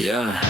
Я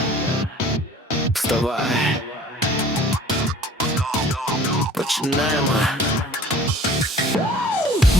вставай. Починаємо.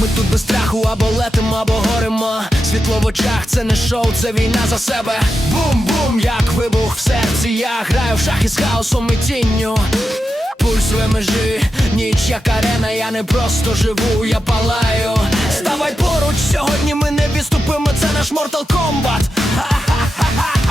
Ми тут без страху або летимо, або горимо. Світло в очах, це не шоу, це війна за себе. Бум-бум, як вибух в серці. Я граю в шахи з хаосом і тінню. Пульсує межі, ніч як арена, я не просто живу, я палаю. Ставай поруч, сьогодні ми не відступимо, це наш Mortal Kombat. Раунд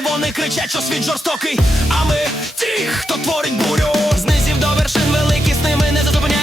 вони кричать, що світ жорстокий, а ми ті, хто творить бурю. З низів до вершин великі з ними не зупиняємось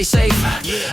I don't play safe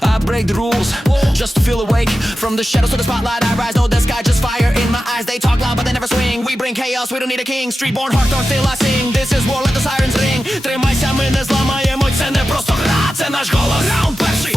I break the rules, just to feel awake From the shadows to the spotlight I rise, no the sky just fire in my eyes They talk loud but they never swing We bring chaos, we don't need a king Streetborn heart, still I sing This is war, let the sirens ring Тримайся, ми не зламаємо, це не просто гра, це наш голос Раунд перший,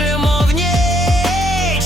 Ми в ніч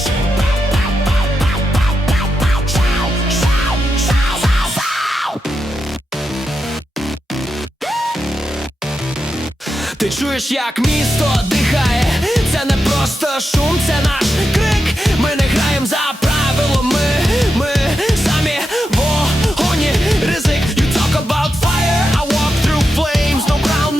Ти чуєш, як місто дихає, це не просто шум, це наш крик. Ми не граємо за правилами,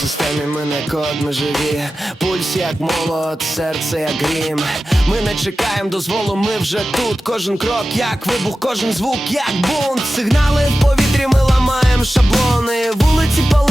системі ми не код, ми живі. Пульс як молот, серце як грім. Ми не чекаємо дозволу, ми вже тут. Кожен крок, як вибух, кожен звук, як бунт. Сигнали в повітрі ми ламаємо шаблони. Вулиці палають,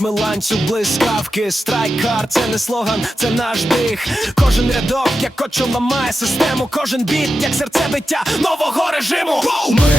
голос, ланцюг блискавки. Страйкар, це не слоган, це наш дих. Кожен рядок, як кочу ламає систему, кожен біт, як серцебиття нового режиму. Ми